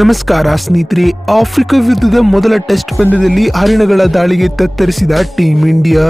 ನಮಸ್ಕಾರ ಸ್ನೇಹಿತರೆ, ಆಫ್ರಿಕಾ ವಿರುದ್ಧದ ಮೊದಲ ಟೆಸ್ಟ್ ಪಂದ್ಯದಲ್ಲಿ ಹರಿಣಗಳ ದಾಳಿಗೆ ತತ್ತರಿಸಿದ ಟೀಂ ಇಂಡಿಯಾ.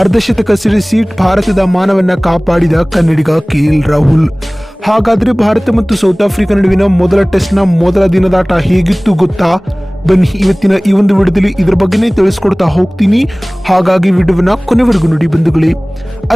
ಅರ್ಧಶತಕ ಸಿಡಿಸಿ ಭಾರತದ ಮಾನವನ್ನ ಕಾಪಾಡಿದ ಕನ್ನಡಿಗ ಕೆಎಲ್ ರಾಹುಲ್. ಹಾಗಾದ್ರೆ ಭಾರತ ಮತ್ತು ಸೌತ್ ಆಫ್ರಿಕಾ ನಡುವಿನ ಮೊದಲ ಟೆಸ್ಟ್ನ ಮೊದಲ ದಿನದಾಟ ಹೇಗಿತ್ತು ಗೊತ್ತಾ? ಬನ್ನಿ ಇವತ್ತಿನ ಈ ಒಂದು ವಿಡಿಯೋದಲ್ಲಿ ಇದರ ಬಗ್ಗೆನೇ ತಿಳಿಸ್ಕೊಡ್ತಾ ಹೋಗ್ತೀನಿ. ಹಾಗಾಗಿ ವಿಡಿಯೋವನ್ನ ಕೊನೆವರೆಗೂ ನೋಡಿ ಬಂಧುಗಳೇ.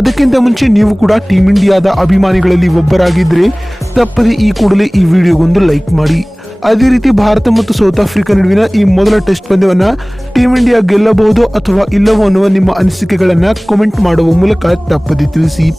ಅದಕ್ಕಿಂತ ಮುಂಚೆ ನೀವು ಕೂಡ ಟೀಂ ಇಂಡಿಯಾದ ಅಭಿಮಾನಿಗಳಲ್ಲಿ ಒಬ್ಬರಾಗಿದ್ದರೆ ತಪ್ಪದೆ ಈ ಕೂಡಲೇ ಈ ವಿಡಿಯೋಗೊಂದು ಲೈಕ್ ಮಾಡಿ. ಅದೇ ರೀತಿ ಭಾರತ ಮತ್ತು ಸೌತ್ ಆಫ್ರಿಕಾ ನಡುವಿನ ಈ ಮೊದಲ ಟೆಸ್ಟ್ ಪಂದ್ಯವನ್ನ ಟೀಂ ಇಂಡಿಯಾ ಗೆಲ್ಲಬಹುದು ಅಥವಾ ಇಲ್ಲವೋ ಅನ್ನುವ ನಿಮ್ಮ ಅನಿಸಿಕೆಗಳನ್ನು ಕಮೆಂಟ್ ಮಾಡುವ ಮೂಲಕ ತಪ್ಪದೆ ತಿಳಿಸಿ.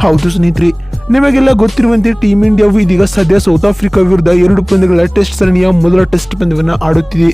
ಹೌದು ಸ್ನೇಹಿತರೆ ನಿಮಗೆಲ್ಲ ಗೊತ್ತಿರುವಂತೆ ಟೀಂ ಇಂಡಿಯಾವು ಇದೀಗ ಸದ್ಯ ಸೌತ್ ಆಫ್ರಿಕಾ ವಿರುದ್ಧ ಎರಡು ಪಂದ್ಯಗಳ ಟೆಸ್ಟ್ ಸರಣಿಯ ಮೊದಲ ಟೆಸ್ಟ್ ಪಂದ್ಯವನ್ನು ಆಡುತ್ತಿದೆ.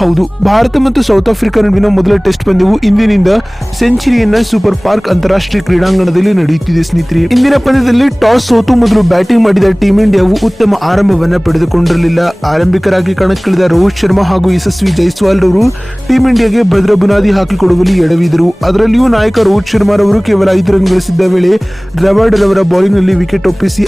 ಹೌದು, ಭಾರತ ಮತ್ತು ಸೌತ್ ಆಫ್ರಿಕಾ ನಡುವಿನ ಮೊದಲ ಟೆಸ್ಟ್ ಪಂದ್ಯವು ಇಂದಿನಿಂದ ಸೆಂಚುರಿಯನ್ನ ಸೂಪರ್ ಪಾರ್ಕ್ ಅಂತಾರಾಷ್ಟ್ರೀಯ ಕ್ರೀಡಾಂಗಣದಲ್ಲಿ ನಡೆಯುತ್ತಿದೆ ಸ್ನೇಹಿತರೆ. ಇಂದಿನ ಪಂದ್ಯದಲ್ಲಿ ಟಾಸ್ ಸೋತು ಮೊದಲು ಬ್ಯಾಟಿಂಗ್ ಮಾಡಿದ ಟೀಂ ಇಂಡಿಯಾವು ಉತ್ತಮ ಆರಂಭವನ್ನು ಪಡೆದುಕೊಂಡಿರಲಿಲ್ಲ. ಆರಂಭಿಕರಾಗಿ ಕಣಕ್ಕಿಳಿದ ರೋಹಿತ್ ಶರ್ಮಾ ಹಾಗೂ ಯಶಸ್ವಿ ಜೈಸ್ವಾಲ್ ರವರು ಟೀಂ ಇಂಡಿಯಾಗೆ ಭದ್ರ ಬುನಾದಿ ಹಾಕಿಕೊಡುವಲ್ಲಿ ಎಡವಿದರು. ಅದರಲ್ಲಿಯೂ ನಾಯಕ ರೋಹಿತ್ ಶರ್ಮಾ ರವರು ಕೇವಲ ಐದು ರನ್ ಗಳಿಸಿದ್ದ ವೇಳೆ ದ್ರವಾಡ್ ರವರ ಬೌಲಿಂಗ್ನಲ್ಲಿ ವಿಕೆಟ್ ಒಪ್ಪಿಸಿ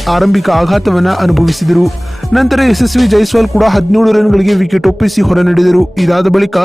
ಆರಂಭಿಕ ಆಘಾತವನ್ನು ಅನುಭವಿಸಿದರು. ನಂತರ ಯಶಸ್ವಿ ಜೈಸ್ವಾಲ್ ಕೂಡ ಹದಿನೇಳು ರನ್ಗಳಿಗೆ ವಿಕೆಟ್ ಒಪ್ಪಿಸಿ ಹೊರನಡೆದರು. ಇದಾದ ಬಳಿಕ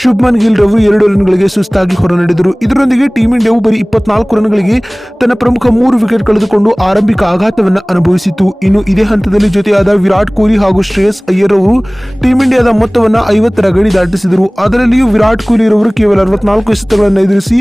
ಶುಭ್ಮನ್ ಗಿಲ್ ರವರು ಎರಡು ರನ್ಗಳಿಗೆ ಸುಸ್ತಾಗಿ ಹೊರನಡೆದರು. ಇದರೊಂದಿಗೆ ಟೀಂ ಇಂಡಿಯಾವು ಬರೀ ಇಪ್ಪತ್ನಾಲ್ಕು ರನ್ಗಳಿಗೆ ತನ್ನ ಪ್ರಮುಖ ಮೂರು ವಿಕೆಟ್ ಕಳೆದುಕೊಂಡು ಆರಂಭಿಕ ಆಘಾತವನ್ನು ಅನುಭವಿಸಿತು ಇನ್ನು ಇದೇ ಹಂತದಲ್ಲಿ ಜೊತೆಯಾದ ವಿರಾಟ್ ಕೊಹ್ಲಿ ಹಾಗೂ ಶ್ರೇಯಸ್ ಅಯ್ಯರ್ ಅವರು ಟೀಂ ಇಂಡಿಯಾದ ಮೊತ್ತವನ್ನು ಐವತ್ತರ ಗಡಿ ದಾಟಿಸಿದರು. ಅದರಲ್ಲಿಯೂ ವಿರಾಟ್ ಕೊಹ್ಲಿ ರವರು ಕೇವಲ ಅರವತ್ನಾಲ್ಕು ಎಸೆತಗಳನ್ನು ಎದುರಿಸಿ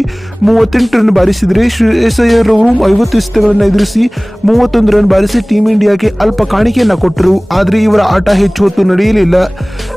ಮೂವತ್ತೆಂಟು ರನ್ ಬಾರಿಸಿದರೆ ಶ್ರೇಯಸ್ ಅಯ್ಯರ್ ಅವರು ಐವತ್ತು ಎಸೆತಗಳನ್ನು ಎದುರಿಸಿ ಮೂವತ್ತೊಂದು ರನ್ ಬಾರಿಸಿ ಟೀಂ ಇಂಡಿಯಾಗೆ ಅಲ್ಪ ಕಾಣಿಕೆಯನ್ನು ಕೊಟ್ಟರು. ಆದರೆ ಇವರ ಆಟ ಹೆಚ್ಚು ಹೊತ್ತು ನಡೆಯಲಿಲ್ಲ.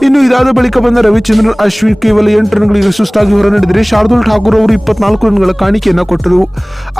ಇನ್ನು ಇದಾದ ಬಳಿಕ ಬಂದ ರವಿಚಂದ್ರನ್ ಅಶ್ವಿನ್ ಕೇವಲ ಎಂಟು ರನ್ಗಳಿಗೆ ಸುಸ್ತಾಗಿ ಹೊರನಡೆದರೆ ಶಾರ್ದುಲ್ ಠಾಕೂರ್ ಅವರು ಇಪ್ಪತ್ನಾಲ್ಕು ರನ್ಗಳ ಕಾಣಿಕೆಯನ್ನು ಕೊಟ್ಟರು.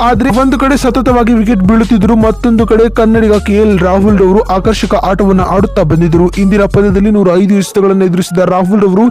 ಆದರೆ ಒಂದು ಕಡೆ ಸತತವಾಗಿ ವಿಕೆಟ್ ಬೀಳುತ್ತಿದ್ದರು, ಮತ್ತೊಂದು ಕಡೆ ಕನ್ನಡಿಗ ಕೆಎಲ್ ರಾಹುಲ್ ರವರು ಆಕರ್ಷಕ ಆಟವನ್ನು ಆಡುತ್ತಾ ಬಂದಿದ್ದರು. ಇಂದಿನ ಪಂದ್ಯದಲ್ಲಿ ನೂರ ಐದು ಎಸೆತಗಳನ್ನು ಎದುರಿಸಿದ ರಾಹುಲ್ ರವರು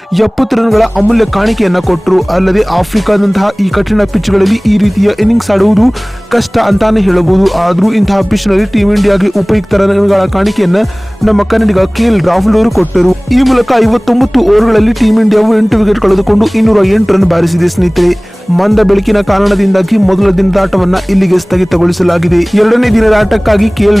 ಎಪ್ಪತ್ತು ರನ್ಗಳ ಅಮೂಲ್ಯ ಕಾಣಿಕೆಯನ್ನು ಕೊಟ್ಟರು. ಅಲ್ಲದೆ ಆಫ್ರಿಕಾದಂತಹ ಈ ಕಠಿಣ ಪಿಚ್ಗಳಲ್ಲಿ ಈ ರೀತಿಯ ಇನ್ನಿಂಗ್ಸ್ ಆಡುವುದು ಕಷ್ಟ ಅಂತಾನೆ ಹೇಳಬಹುದು. ಆದರೂ ಇಂತಹ ಪಿಚ್ನಲ್ಲಿ ಟೀಮ್ ಇಂಡಿಯಾಗೆ ಉಪಯುಕ್ತ ರನ್ಗಳ ಕಾಣಿಕೆಯನ್ನ ನಮ್ಮ ಕನ್ನಡಿಗ ಕೆಎಲ್ ರಾಹುಲ್ ಅವರು ಕೊಟ್ಟರು. ಈ ಮೂಲಕ ಐವತ್ತೊಂಬತ್ತು ಓವರ್ಗಳಲ್ಲಿ ಟೀಂ ಇಂಡಿಯಾವು ಎಂಟು ವಿಕೆಟ್ ಕಳೆದುಕೊಂಡು ಇನ್ನೂರ ಎಂಟು ರನ್ ಬಾರಿಸಿದೆ ಸ್ನೇಹಿತರೆ. ಮಂದ ಬೆಳಕಿನ ಕಾರಣದಿಂದಾಗಿ ಮೊದಲ ದಿನದಾಟವನ್ನ ಇಲ್ಲಿಗೆ ಸ್ಥಗಿತಗೊಳಿಸಲಾಗಿದೆ. ಎರಡನೇ ದಿನದ ಆಟಕ್ಕಾಗಿ ಕೆಎಲ್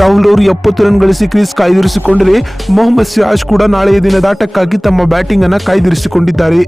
ರಾಹುಲ್ ಅವರು ಎಪ್ಪತ್ತು ರನ್ ಗಳಿಸಿ ಕ್ರೀಸ್ ಕಾಯ್ದಿರಿಸಿಕೊಂಡರೆ ಮೊಹಮ್ಮದ್ ಸಿರಾಜ್ ಕೂಡ ನಾಳೆಯ ದಿನದಾಟಕ್ಕಾಗಿ ತಮ್ಮ ಬ್ಯಾಟಿಂಗ್ ಅನ್ನ ಕಾಯ್ದಿರಿಸಿಕೊಂಡಿದ್ದಾರೆ.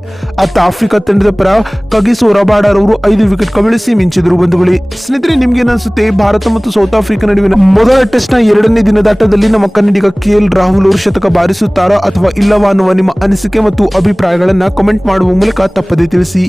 ಅತ್ತ ಆಫ್ರಿಕಾ ತಂಡದ ಪರ ಕಗಿಸೋ ರಬಾಡಾರ್ ಅವರು ಐದು ವಿಕೆಟ್ ಕಬಳಿಸಿ ಮಿಂಚಿದರು ಬಂಧುಗಳೇ. ಸ್ನೇಹಿತರೆ, ನಿಮ್ಗೆ ಅನಿಸುತ್ತೆ ಭಾರತ ಮತ್ತು ಸೌತ್ ಆಫ್ರಿಕಾ ನಡುವಿನ ಮೊದಲ ಟೆಸ್ಟ್ನ ಎರಡನೇ ದಿನದಾಟದಲ್ಲಿ ನಮ್ಮ ಕನ್ನಡಿಗ ಕೆಎಲ್ ರಾಹುಲ್ ಅವರು ಶತಕ ಬಾರಿಸುತ್ತಾರಾ ಅಥವಾ ಇಲ್ಲವಾ ಅನ್ನುವ ನಿಮ್ಮ ಅನಿಸಿಕೆ ಮತ್ತು ಅಭಿಪ್ರಾಯಗಳನ್ನ ಕಮೆಂಟ್ ಮಾಡುವ ಮೂಲಕ ತಪ್ಪದೆ ತಿಳಿಸಿ.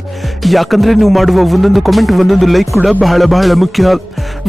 ಯಾಕಂದ್ರೆ ನೀವು ಮಾಡುವ ಒಂದೊಂದು ಕಮೆಂಟ್ ಒಂದೊಂದು ಲೈಕ್ ಕೂಡ ಬಹಳ ಬಹಳ ಮುಖ್ಯ.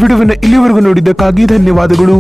ವಿಡಿಯೋವನ್ನು ಇಲ್ಲಿವರೆಗೂ ನೋಡಿದ್ದಕ್ಕಾಗಿ ಧನ್ಯವಾದಗಳು.